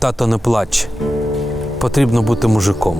Тато, не плач. Потрібно бути мужиком.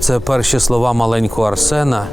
Це перші слова маленького Арсена,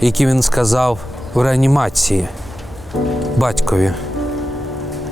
які він сказав в реанімації батькові.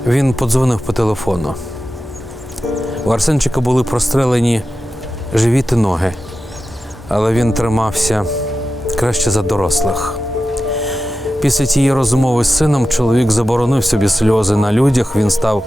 Він подзвонив по телефону. У Арсенчика були прострелені живіт і ноги, але він тримався краще за дорослих. Після тієї розмови з сином чоловік заборонив собі сльози на людях. Він став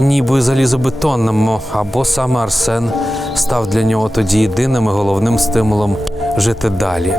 ніби залізобетонним, або саме Арсен став для нього тоді єдиним і головним стимулом жити далі.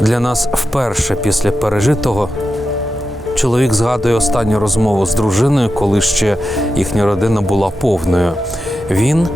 Для нас вперше після пережитого чоловік згадує останню розмову з дружиною, коли ще їхня родина була повною. Він,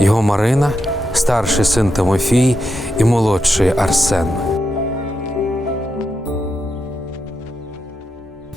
його Марина, старший син Тимофій і молодший Арсен.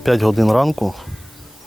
5 годин ранку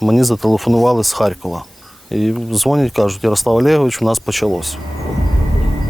мені зателефонували з Харкова. І дзвонять, кажуть, Ярослав Олегович, у нас почалось.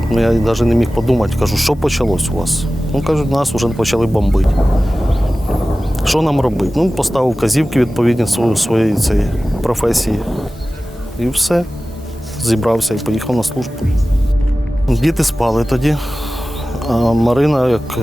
Ну, я навіть не міг подумати, кажу, що почалось у вас? Ну, кажуть, нас вже почали бомбити. Що нам робити? Ну, поставив вказівки відповідні свої- своєї цієї професії. І все. Зібрався і поїхав на службу. Діти спали тоді. А Марина, як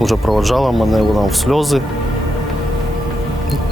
вже проводжала мене, вона в сльози.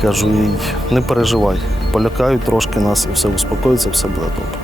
Кажу їй, не переживай, полякають трошки нас і все успокоїться, все буде добре.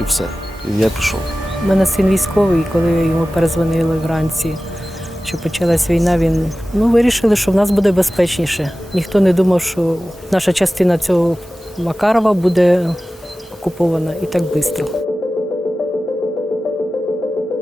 І все. І я пішов. У мене син військовий, і коли йому перезвонили вранці, що почалась війна, він ну, вирішили, що в нас буде безпечніше. Ніхто не думав, що наша частина цього Макарова буде окупована і так швидко.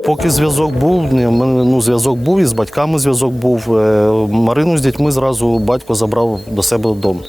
Поки зв'язок був, ну, зв'язок був і з батьками зв'язок був. Е, Марину з дітьми зразу батько забрав до себе додому.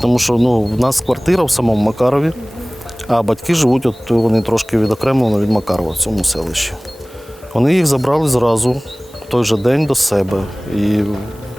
Тому що ну, в нас квартира в самому Макарові, а батьки живуть, от вони трошки відокремлено від Макарова в цьому селищі. Вони їх забрали зразу в той же день до себе. І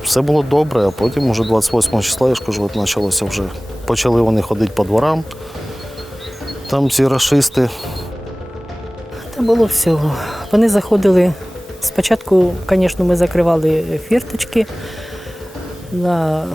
все було добре, а потім, уже 28 числа, я ж кажу, от почалося вже. Почали вони ходити по дворам. Там ці рашисти. Було всього. Вони заходили. Спочатку, звісно, ми закривали фірточки на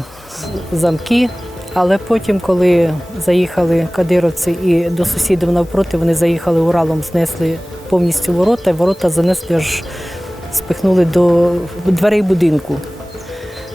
замки, але потім, коли заїхали кадировці і до сусідів навпроти, вони заїхали Уралом, знесли повністю ворота, ворота занесли аж спихнули до дверей будинку.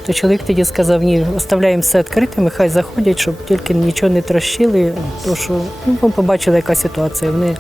То чоловік тоді сказав, ні, оставляємо все відкритим, хай заходять, щоб тільки нічого не трощили. То що ну, ми побачили, яка ситуація. Вони,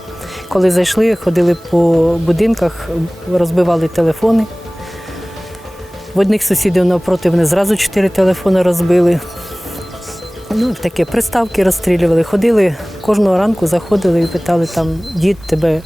коли зайшли, ходили по будинках, розбивали телефони. В одних сусідів навпроти вони зразу чотири телефони розбили. Ну, таке, приставки розстрілювали. Ходили кожного ранку, заходили і питали там, дід, тебе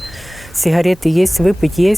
сигарети є, випить є.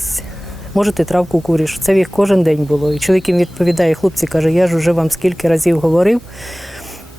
Може, ти травку куриш. Це в їх кожен день було. І чоловік їм відповідає, хлопці каже, я ж вже вам скільки разів говорив,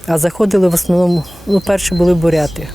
а заходили в основному, ну, перші були буряти.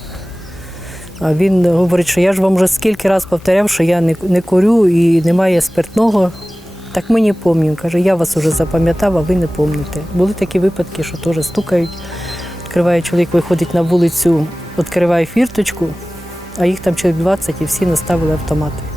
А він говорить, що я ж вам вже скільки разів повторяв, що я не, не курю і немає спиртного. Так ми не пам'ятаємо. Каже, я вас вже запам'ятав, а ви не пам'ятаєте. Були такі випадки, що теж стукають. Відкриває чоловік, виходить на вулицю, відкриває фірточку, а їх там чоловік 20 і всі наставили автомати.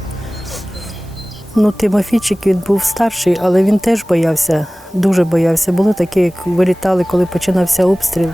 Ну, Тимофійчик він був старший, але він теж боявся, дуже боявся. Було таке, як вилітали, коли починався обстріл.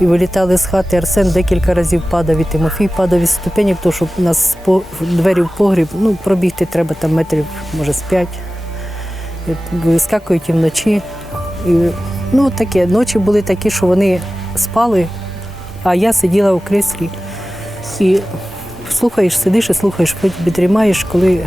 І вилітали з хати. Арсен декілька разів падав, і Тимофій падав із ступенів, тому що у нас двері в погріб, ну, пробігти треба там метрів, може, з п'ять. Вискакують і вночі. І, ну, таке, ночі були такі, що вони спали, а я сиділа у креслі і слухаєш, сидиш і слухаєш, хоч тримаєш, коли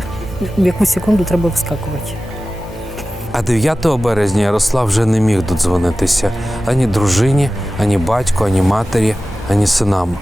в яку секунду треба вискакувати. А 9 березня Ярослав вже не міг додзвонитися ані дружині, ані батьку, ані матері, ані синам.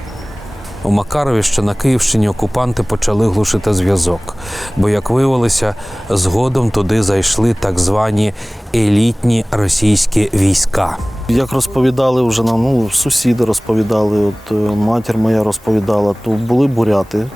У Макарові, що на Київщині окупанти почали глушити зв'язок, бо, як виявилося, згодом туди зайшли так звані елітні російські війська. Як розповідали вже нам, ну, сусіди розповідали, от е, матір моя розповідала, то були буряти.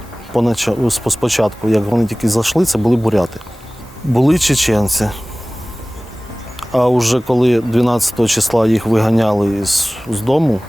Спочатку, як вони тільки зайшли, це були буряти. Були чеченці. А вже коли 12 числа їх виганяли з, з дому,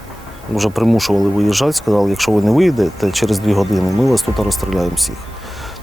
вже примушували виїжджати, сказали, якщо ви не вийдете через дві години, ми вас тут розстріляємо всіх.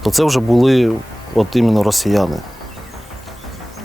То це вже були от іменно росіяни.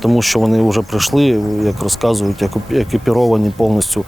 Тому що вони вже прийшли, як розказують, екіпіровані повністю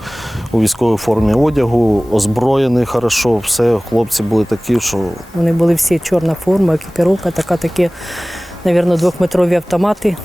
у військовій формі одягу, озброєні хорошо. Все, хлопці були такі, що Вони були всі чорна форма, екіпіровка, така такі, мабуть, двохметрові автомати.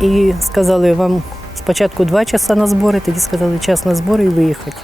І сказали вам спочатку два часа на збори, тоді сказали час на збори і виїхати.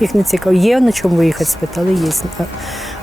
Їх не цікаво. Є на чому виїхати? Спитали, є.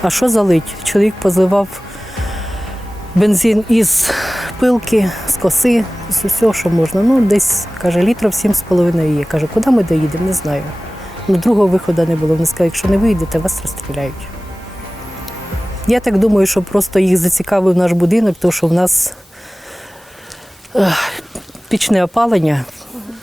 А, що залить? Чоловік позливав бензин із пилки, з коси, з усього, що можна. Ну, десь, каже, літрів сім з половиною є. Каже, куди ми доїдемо, не знаю. Ну, другого виходу не було. Вони сказали, якщо не вийдете, вас розстріляють. Я так думаю, що просто їх зацікавив наш будинок, тому що в нас пічне опалення,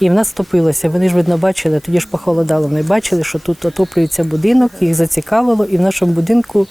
і в нас топилося. Вони ж, видно, бачили, тоді ж похолодало. Вони бачили, що тут отоплюється будинок, їх зацікавило, і в нашому будинку,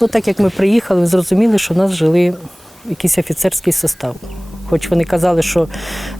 ну так як ми приїхали, зрозуміли, що в нас жили якийсь офіцерський состав. Хоч вони казали, що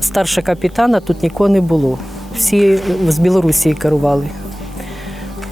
старша капітана тут нікого не було. Всі з Білорусі керували.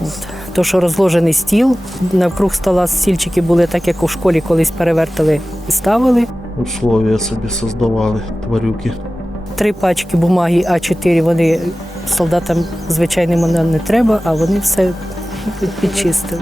От. То, що розложений стіл, навкруг стола стільчики були так, як у школі колись перевертали і ставили. условия собі создавали тварюки. Три пачки бумаги А4 вони солдатам звичайним не треба, а вони все підчистили.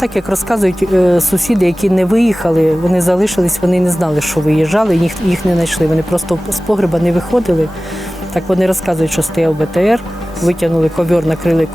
Так як розказують е, сусіди, які не виїхали, вони залишились, вони не знали, що виїжджали, їх, їх не знайшли. Вони просто з погреба не виходили. Так вони розказують, що стояв БТР, витягнули ковер, накрили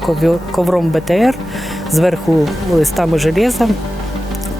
ковро, ковром БТР, зверху листами железа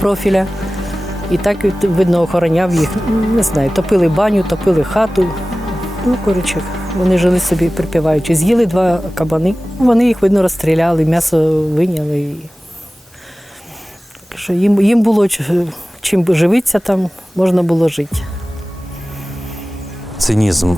профіля. І так видно охороняв їх. Не знаю, топили баню, топили хату. Ну, коротше, вони жили собі припіваючи. З'їли два кабани. Вони їх, видно, розстріляли, м'ясо виняли. Що їм, їм було чим живитися там, можна було жити. Цинізм,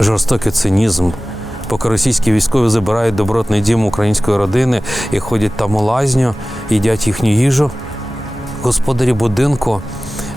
жорстокий цинізм. Поки російські військові забирають добротний дім української родини і ходять там у лазню, їдять їхню їжу. Господарі будинку,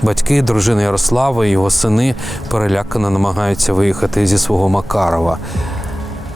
батьки, дружина Ярослава і його сини перелякано намагаються виїхати зі свого Макарова.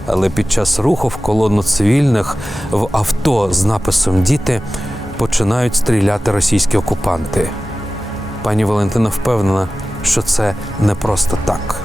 Але під час руху в колону цивільних в авто з написом Діти починають стріляти російські окупанти. Пані Валентина впевнена, що це не просто так.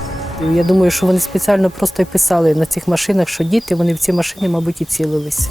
Я думаю, що вони спеціально просто писали на цих машинах, що діти, вони в ці машини, мабуть, і цілились.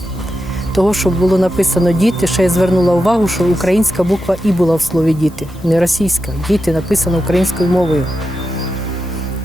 Того, що було написано діти, ще я звернула увагу, що українська буква І була в слові діти, не російська. Діти написано українською мовою.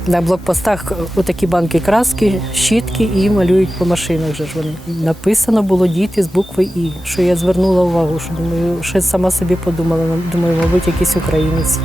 На блокпостах отакі банки краски, щітки і малюють по машинах. Же ж вони. Написано було діти з букви І, що я звернула увагу, що думаю, ще сама собі подумала, думаю, мабуть, якийсь українець.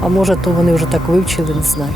А може, то вони вже так вивчили, не знаю.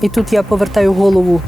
І тут я повертаю голову,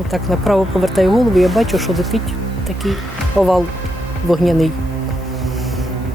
отак направо повертаю голову, я бачу, що летить такий овал вогняний.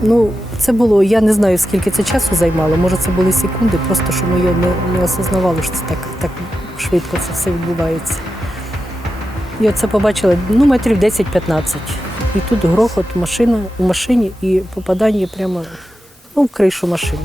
Ну, це було, я не знаю, скільки це часу займало, може це були секунди, просто що ми не, не осознавали, що це так, так швидко це все відбувається. І оце побачила ну, метрів 10-15. І тут грохот машина у машині і попадання прямо ну, в кришу машини.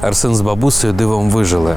Арсен з бабусею дивом вижили.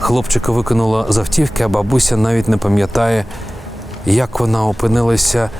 Хлопчика викинуло з автівки, а бабуся навіть не пам'ятає, як вона опинилася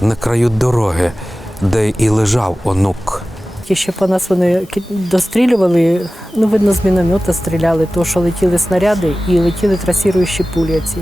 на краю дороги, де і лежав онук. Ті, що по нас вони дострілювали, ну, видно, з міномета стріляли, то що летіли снаряди і летіли трасіруючі пулі ці.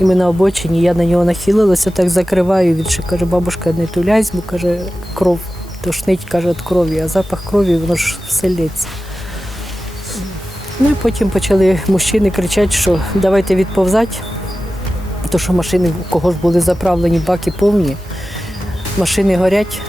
І ми на обочині, я на нього нахилилася, так закриваю. Він ще каже, бабушка, не туляйся, бо каже, кров. Тошнить, каже, від крові, а запах крові, воно ж все лється. Ну і потім почали мужчини кричати, що давайте відповзати, то що машини у кого ж були заправлені, баки повні, машини горять,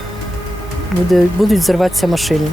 буде, будуть зриватися машини.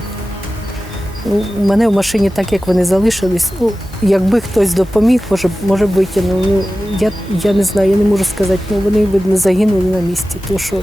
Ну, у мене в машині, так як вони залишились, ну, якби хтось допоміг, може, може витягнув. Ну, я, я не знаю, я не можу сказати, ну вони видно загинули на місці. То, що,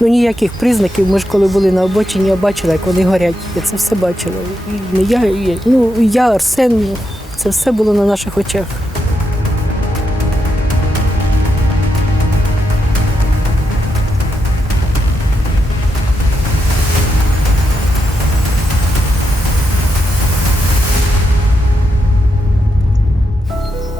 ну, ніяких признаків. Ми ж коли були на обочині, я бачила, як вони горять. Я це все бачила. І не я, і, ну, я, Арсен, ну, це все було на наших очах.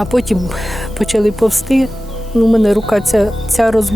А потім почали повсти. Ну, у мене рука ця, ця роз,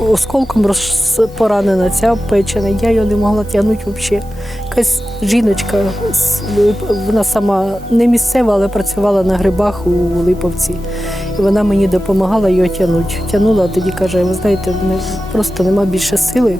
осколком роз, поранена, ця печена. Я її не могла тягнути взагалі. Якась жіночка, вона сама не місцева, але працювала на грибах у Липовці. І вона мені допомагала його тягнути. Тягнула, а тоді каже, ви знаєте, мене просто нема більше сили.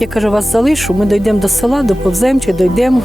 Я кажу, вас залишу, ми дійдемо до села, доповземо чи дійдемо.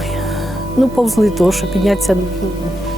Ну, повзли того, що піднятися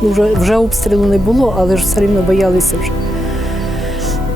ну, вже, вже обстрілу не було, але ж все рівно боялися вже.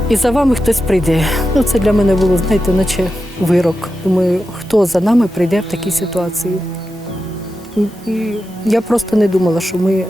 І за вами хтось прийде. Ну, це для мене було, знаєте, наче вирок. Думаю, хто за нами прийде в такій ситуації. І я просто не думала, що ми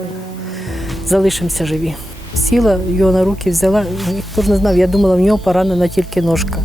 залишимося живі. Сіла, його на руки взяла, ніхто ж не знав, я думала, в нього поранена тільки ножка.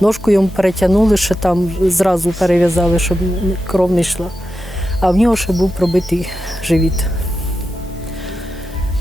Ножку йому перетягнули, ще там зразу перев'язали, щоб кров не йшла. А в нього ще був пробитий живіт.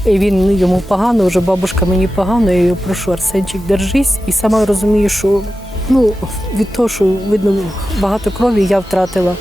І він йому погано, вже бабушка мені погано, я її прошу, Арсенчик, держись. І сама розумію, що ну, від того, що видно, багато крові я втратила.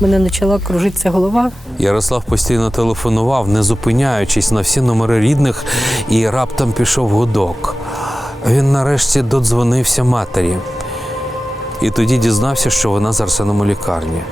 мене почала кружитися голова. Ярослав постійно телефонував, не зупиняючись на всі номери рідних, і раптом пішов гудок. Він нарешті додзвонився матері. І тоді дізнався, що вона з Арсеном у лікарні.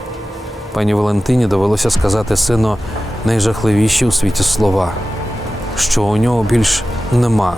Пані Валентині довелося сказати сину найжахливіші у світі слова, що у нього більш нема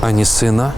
ані сина,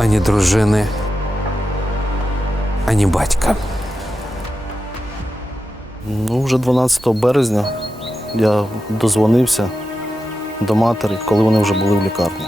ані дружини, ані батька. Ну, вже 12 березня я дозвонився до матері, коли вони вже були в лікарні.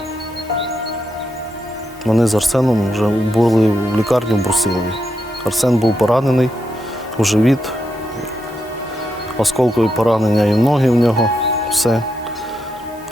Вони з Арсеном вже були в лікарні в Брусилові. Арсен був поранений у живіт, осколкові поранення і в ноги в нього, все.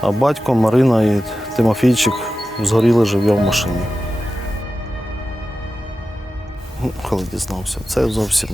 А батько, Марина і Тимофійчик згоріли живі в машині. Ну, Коли дізнався, це зовсім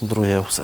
друге все.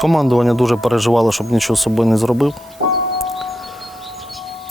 Командування дуже переживало, щоб нічого з собою не зробив.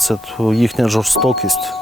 Це їхня жорстокість.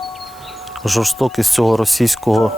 Жорстокість цього російського,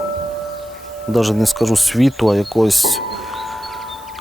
навіть не скажу світу, а якогось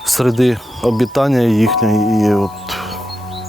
середи обітання їхньої. І от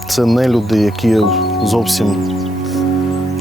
це не люди, які зовсім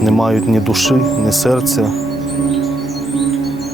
не мають ні душі, ні серця.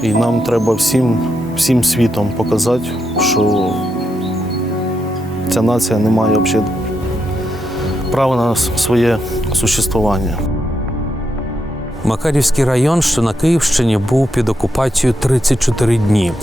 І нам треба всім, всім світом показати, що ця нація не має взагалі права на своє существування. Макарівський район, що на Київщині, був під окупацією 34 дні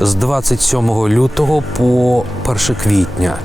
з 27 лютого по 1 квітня.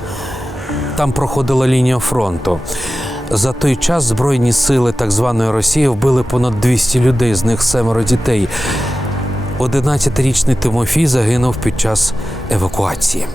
Там проходила лінія фронту. За той час Збройні сили так званої Росії вбили понад 200 людей, з них семеро дітей. 11-річний Тимофій загинув під час евакуації.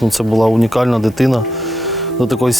Ну, це була унікальна дитина, до такої,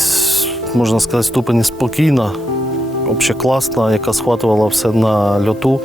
можна сказати, ступені спокійна, взагалі класна, яка схватувала все на льоту,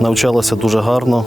навчалася дуже гарно.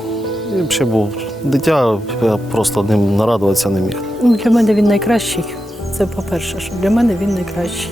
І взагалі був дитя, я просто ним нарадуватися не міг. Ну, Для мене він найкращий. Це по-перше, що для мене він найкращий.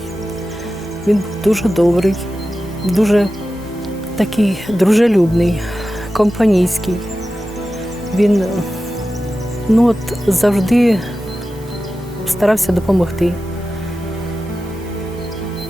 Він був дуже добрий, дуже такий дружелюбний, компанійський. Він ну, от, завжди старався допомогти.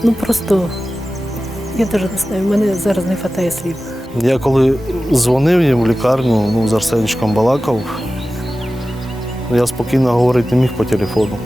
Ну просто, я навіть не знаю, в мене зараз не вистачає слів. Я коли дзвонив їм в лікарню, ну, з Арсенчиком балакав, я спокійно говорити не міг по телефону.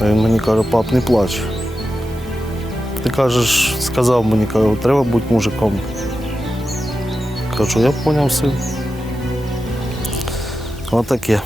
А він мені каже, пап, не плач. Ти кажеш, сказав мені, каже, треба бути мужиком. Кажу, я зрозумів син. Отаке.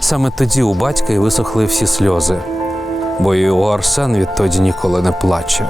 Саме тоді у батька і висохли всі сльози, бо його Арсен відтоді ніколи не плаче.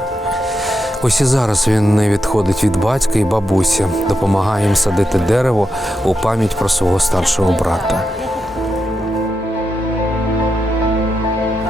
Ось і зараз він не відходить від батька і бабусі, допомагає їм садити дерево у пам'ять про свого старшого брата.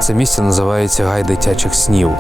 Це місце називається Гай дитячих снів,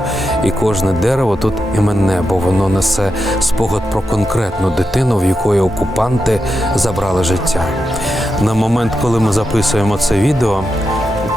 і кожне дерево тут іменне, бо воно несе спогад про конкретну дитину, в якої окупанти забрали життя. На момент, коли ми записуємо це відео,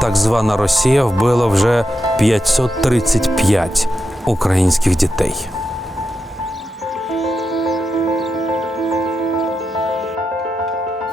так звана Росія вбила вже 535 українських дітей.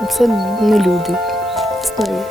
це не люди. Не.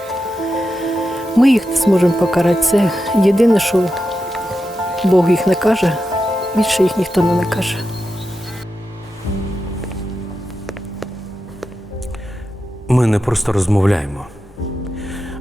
Ми їх не зможемо покарати. Це єдине, що Бог їх накаже, більше їх ніхто не накаже. Ми не просто розмовляємо.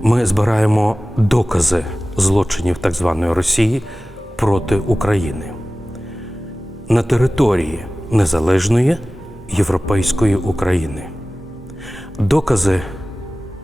Ми збираємо докази злочинів так званої Росії проти України на території незалежної європейської України. Докази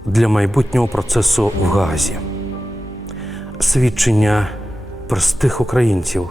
для майбутнього процесу в Гаазі. Свідчення простих українців,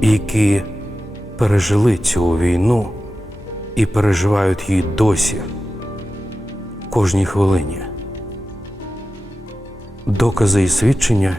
які пережили цю війну і переживають її досі кожній хвилині. Докази і свідчення,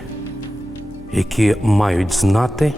які мають знати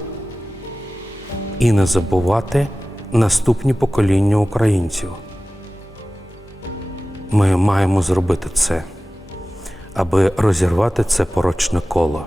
і не забувати наступні покоління українців. Ми маємо зробити це, аби розірвати це порочне коло.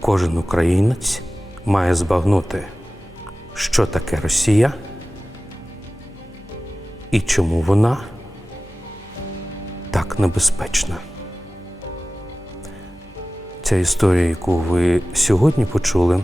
Кожен українець має збагнути, що таке Росія і чому вона так небезпечна. Ця історія, яку ви сьогодні почули,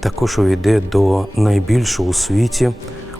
також увійде до найбільшого у світі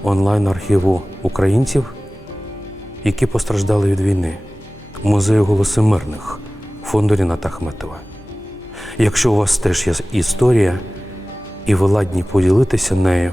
онлайн-архіву українців, які постраждали від війни, музею голоси мирних фонду Ріната Ахметова. Якщо у вас теж є історія, і ви ладні поділитися нею,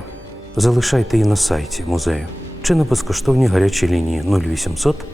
залишайте її на сайті музею чи на безкоштовній гарячій лінії 0800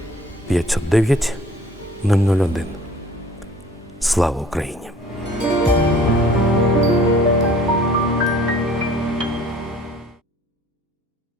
509 001. Слава Україні!